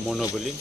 মনোবলি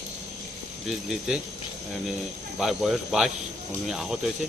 বিজলিতে মানে বয়স বাইশ, উনি আহত হয়েছে।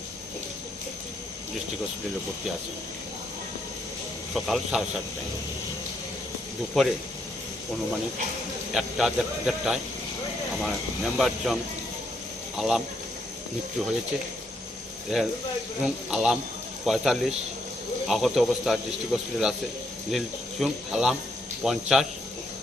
ডিস্ট্রিক্ট হসপিটালে ভর্তি আছে। সকাল সাড়ে সাতটায়। দুপুরে অনুমানিক একটা দেড়টায় আমার মেম্বার জন আলাম মৃত্যু হয়েছে। এবং আলাম পঁয়তাল্লিশ, আহত অবস্থা ডিস্ট্রিক্ট হসপিটাল আছে। নীলচুং আলাম পঞ্চাশ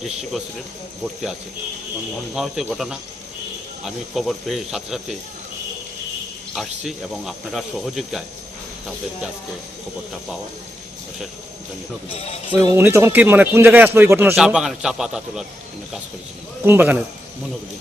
ডিস্ট্রিক্ট হসপিটাল ভর্তি আছে। মনমোহিত ঘটনা আমি খবর পেয়ে সাথে সাথে আসছি এবং আপনারা সহযোগিতায় তাদেরকে আজকে খবরটা পাওয়া উনি তখন কি মানে কোন জায়গায় আসলো এই ঘটনার চা বাগানে চা পাতা তোলার কাজ করেছিলেন। কোন বাগানে? মনোগুলি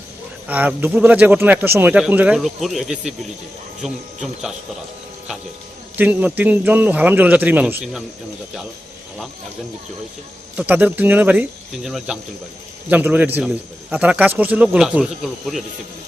আর দুপুরবেলা যে ঘটনা একটা সময় এটা কোন জায়গায়? গোলকপুর এডিসি ভিলেজে জুম জুম চাষ করা কাজে। তিন তিনজন হালাম জনজাতির মানুষ? তিনজন জনজাতি আল একজন মৃত্যু হয়েছে। তো তাদের তিনজনের বাড়ি? জামতুল বাড়ি। জামতলবাড়ি এডিসি ভিলেজ আর তারা কাজ করছিল গোলকপুর? গোলকপুর এডিসি ভিলেজ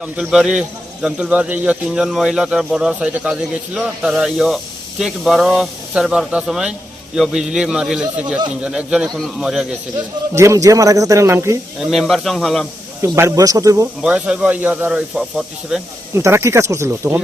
জামতুলবাড়ি জামতুলবাড়ি ইয়ে তিনজন মহিলা তারা বর্ডার সাইডে কাজে গেছিল। তারা ইয়ে ঠিক বারো সাড়ে বারোটার সময় ইয়ে বিজলি মারি লেগেছে গিয়ে তিনজন। একজন এখন মরিয়া গেছে গিয়ে। যে যে মারা গেছে তাদের নাম কি? মেম্বার চং হলাম। বাড়ি- বয়স কত হইব? বয়স হইব ইয়ে তার ওই ফর্টি সেভেন তারা কি কাজ করছিল তখন?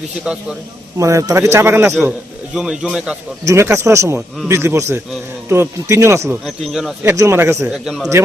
কৃষি কাজ করে। মানে তারা কি চা বাগানে আসলো? জুমে জুমে কাজ জুমে কাজ করার সময় বিজলি পড়ছে। তো তিনজন আসলো? হ্যাঁ, তিনজন আছে একজন মারা গেছে। একজন মারা যে